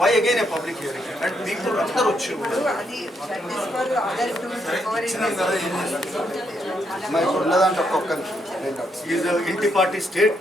Why again a public hearing and people అందరూ వచ్చి ఇప్పుడు ఉన్నదాంట్లో ఒక్కొక్క. ఈజ్ ఇంటి పార్టీ స్టేట్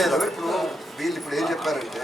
లేదు. ఇప్పుడు వీళ్ళు ఇప్పుడు ఏం చెప్పారంటే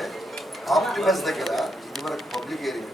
ఆప్టిమస్ దగ్గర ఇదివరకు public area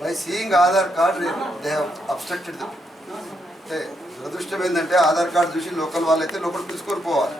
by seeing Aadhaar card they obstructed అంటే దురదృష్టం ఏంటంటే ఆధార్ కార్డు చూసి లోకల్ వాళ్ళైతే లోపల పిలుచుకొని పోవాలి.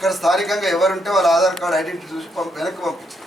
అక్కడ స్థానికంగా ఎవరుంటే వాళ్ళ ఆధార్ కార్డు ఐడెంటిటీ చూసి పంప వెనక్కి పంపించారు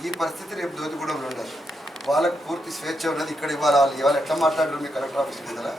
ఈ పరిస్థితి రేపు దోతిగూడెంలో ఉండదు వాళ్ళకు పూర్తి స్వేచ్ఛ ఉన్నది ఇక్కడ ఇవ్వాలి వాళ్ళు ఇవాళ ఎట్లా మాట్లాడారు మీ కలెక్టర్ ఆఫీస్ మీద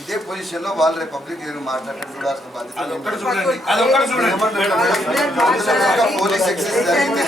ఇదే పొజిషన్లో వాళ్ళు రేపు పబ్లిక్ మాట్లాడటం చూడాల్సిన బాధ్యత పోలీస్ ఎక్సెస్ జరిగితే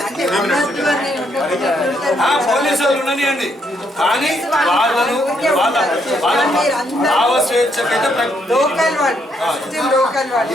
ఆ పోలీసు వాళ్ళు ఉండనియండి. కానీ వాళ్ళను వాళ్ళ వాళ్ళ భావ స్వేచ్ఛకైతే ప్ర- లోకల్ వాళ్ళు ఫస్ట్ లోకల్ వాళ్ళు